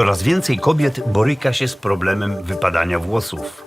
Coraz więcej kobiet boryka się z problemem wypadania włosów.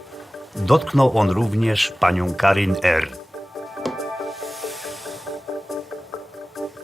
Dotknął on również panią Karin R.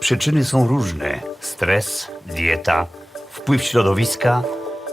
Przyczyny są różne: stres, dieta, wpływ środowiska,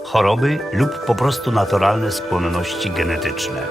choroby lub po prostu naturalne skłonności genetyczne.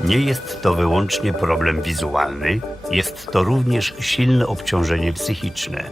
Nie jest to wyłącznie problem wizualny, jest to również silne obciążenie psychiczne.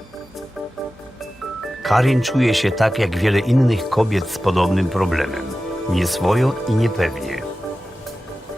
Karin czuje się tak jak wiele innych kobiet z podobnym problemem. Nieswojo i niepewnie.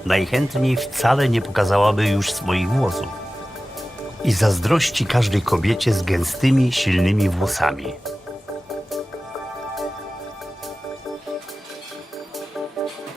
Najchętniej wcale nie pokazałaby już swoich włosów. I zazdrości każdej kobiecie z gęstymi, silnymi włosami.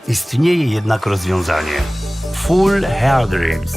Istnieje jednak rozwiązanie. Full Hair Dreams.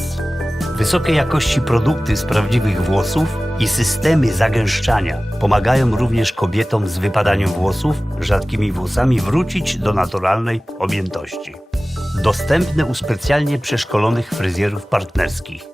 Wysokiej jakości produkty z prawdziwych włosów i systemy zagęszczania pomagają również kobietom z wypadaniem włosów, rzadkimi włosami wrócić do naturalnej objętości. Dostępne u specjalnie przeszkolonych fryzjerów partnerskich.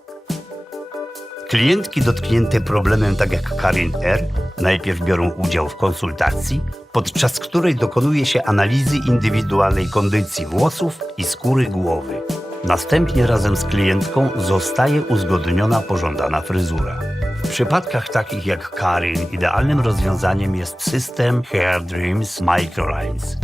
Klientki dotknięte problemem, tak jak Karin R., najpierw biorą udział w konsultacji, podczas której dokonuje się analizy indywidualnej kondycji włosów i skóry głowy. Następnie razem z klientką zostaje uzgodniona pożądana fryzura. W przypadkach takich jak Karin idealnym rozwiązaniem jest system Hair Dreams Microlines,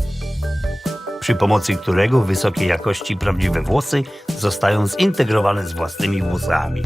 przy pomocy którego wysokiej jakości prawdziwe włosy zostają zintegrowane z własnymi włosami.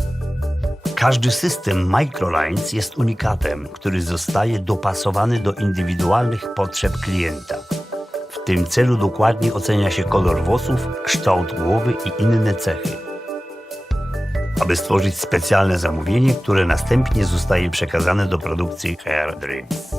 Każdy system Microlines jest unikatem, który zostaje dopasowany do indywidualnych potrzeb klienta. W tym celu dokładnie ocenia się kolor włosów, kształt głowy i inne cechy. Aby stworzyć specjalne zamówienie, które następnie zostaje przekazane do produkcji Hair Dreams.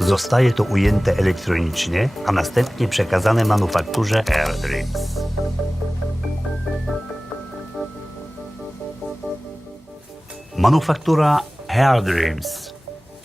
Zostaje to ujęte elektronicznie, a następnie przekazane manufakturze Hair Dreams. Manufaktura Hair Dreams.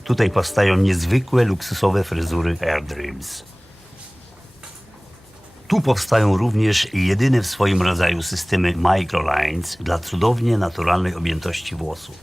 Tutaj powstają niezwykłe, luksusowe fryzury Hair Dreams. Tu powstają również jedyne w swoim rodzaju systemy microlines dla cudownie naturalnej objętości włosów.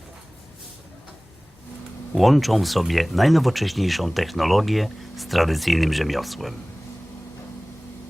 Łączą w sobie najnowocześniejszą technologię z tradycyjnym rzemiosłem.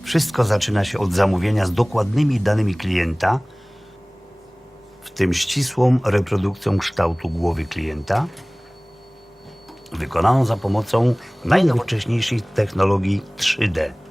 Wszystko zaczyna się od zamówienia z dokładnymi danymi klienta, w tym ścisłą reprodukcją kształtu głowy klienta, wykonaną za pomocą najnowocześniejszej technologii 3D.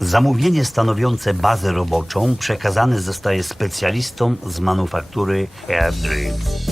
Zamówienie stanowiące bazę roboczą przekazane zostaje specjalistom z manufaktury Hair Dreams.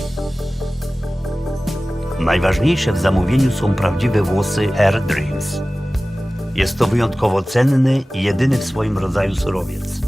Najważniejsze w zamówieniu są prawdziwe włosy Hair Dreams. Jest to wyjątkowo cenny i jedyny w swoim rodzaju surowiec.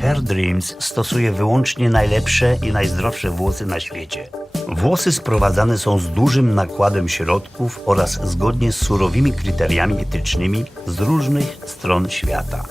Hair Dreams stosuje wyłącznie najlepsze i najzdrowsze włosy na świecie. Włosy sprowadzane są z dużym nakładem środków oraz zgodnie z surowymi kryteriami etycznymi z różnych stron świata.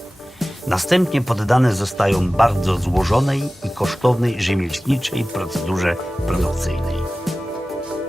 Następnie poddane zostają bardzo złożonej i kosztownej rzemieślniczej procedurze produkcyjnej.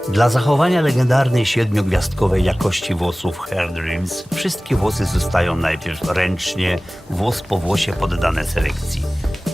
Dla zachowania legendarnej siedmiogwiazdkowej jakości włosów Hair Dreams wszystkie włosy zostają najpierw ręcznie, włos po włosie poddane selekcji.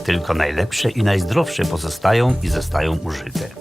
Tylko najlepsze i najzdrowsze pozostają i zostają użyte.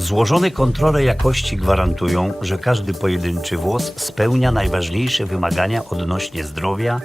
Złożone kontrole jakości gwarantują, że każdy pojedynczy włos spełnia najważniejsze wymagania odnośnie zdrowia,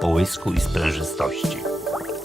połysku i sprężystości.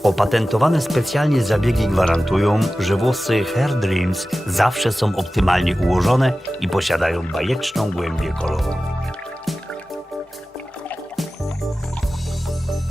Opatentowane specjalnie zabiegi gwarantują, że włosy Hair Dreams zawsze są optymalnie ułożone i posiadają bajeczną głębię kolorową.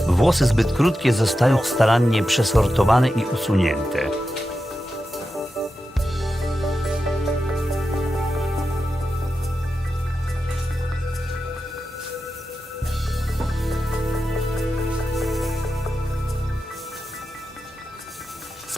Włosy zbyt krótkie zostają starannie przesortowane i usunięte.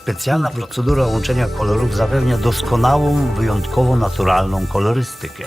Specjalna procedura łączenia kolorów zapewnia doskonałą, wyjątkowo naturalną kolorystykę.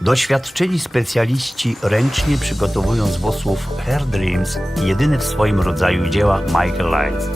Doświadczeni specjaliści ręcznie przygotowują z włosów Hair Dreams jedyne w swoim rodzaju dzieła Michael Lights.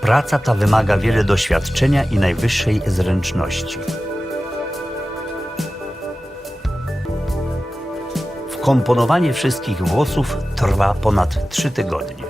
Praca ta wymaga wiele doświadczenia i najwyższej zręczności. Wkomponowanie wszystkich włosów trwa ponad 3 tygodnie.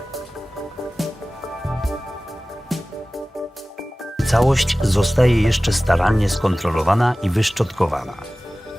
Całość zostaje jeszcze starannie skontrolowana i wyszczotkowana.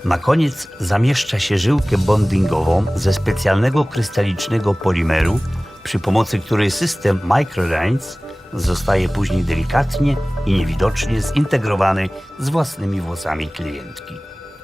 Na koniec zamieszcza się żyłkę bondingową ze specjalnego krystalicznego polimeru, przy pomocy której system microlines zostaje później delikatnie i niewidocznie zintegrowany z własnymi włosami klientki.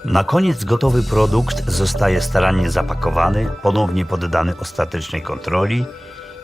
Na koniec gotowy produkt zostaje starannie zapakowany, ponownie poddany ostatecznej kontroli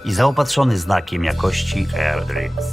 i zaopatrzony znakiem jakości Air Dreams.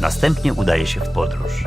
Następnie udaje się w podróż.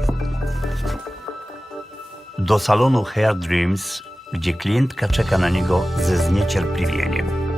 Do salonu Hair Dreams, gdzie klientka czeka na niego ze zniecierpliwieniem.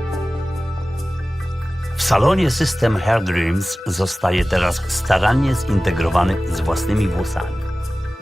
W salonie system Hair Dreams zostaje teraz starannie zintegrowany z własnymi włosami.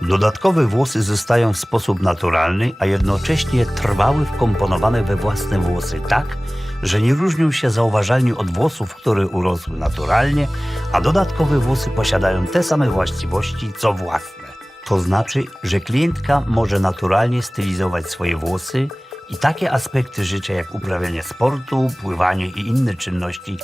Dodatkowe włosy zostają w sposób naturalny, a jednocześnie trwały wkomponowane we własne włosy tak, że nie różnią się zauważalnie od włosów, które urosły naturalnie, a dodatkowe włosy posiadają te same właściwości co własne. To znaczy, że klientka może naturalnie stylizować swoje włosy i takie aspekty życia jak uprawianie sportu, pływanie i inne czynności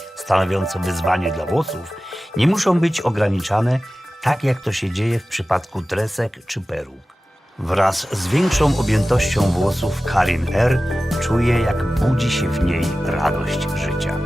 stanowiące wyzwanie dla włosów nie muszą być ograniczane tak jak to się dzieje w przypadku tresek czy peruk. Wraz z większą objętością włosów Karin R. czuje, jak budzi się w niej radość życia.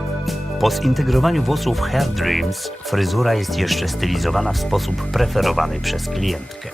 Po zintegrowaniu włosów Hair Dreams fryzura jest jeszcze stylizowana w sposób preferowany przez klientkę.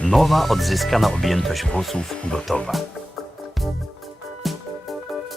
Nowa odzyskana objętość włosów gotowa.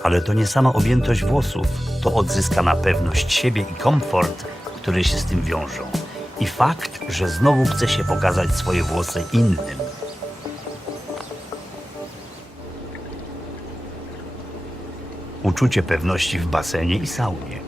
Ale to nie sama objętość włosów, to odzyskana pewność siebie i komfort, które się z tym wiążą. I fakt, że znowu chce się pokazać swoje włosy innym. Uczucie pewności w basenie i saunie.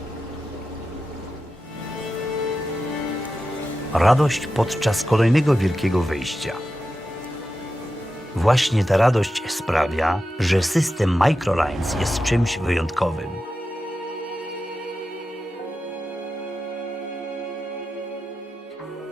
Radość podczas kolejnego wielkiego wyjścia. Właśnie ta radość sprawia, że system Microlines jest czymś wyjątkowym.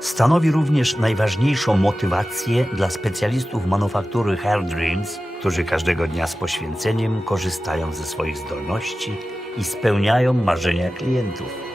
Stanowi również najważniejszą motywację dla specjalistów manufaktury Hair Dreams, którzy każdego dnia z poświęceniem korzystają ze swoich zdolności i spełniają marzenia klientów.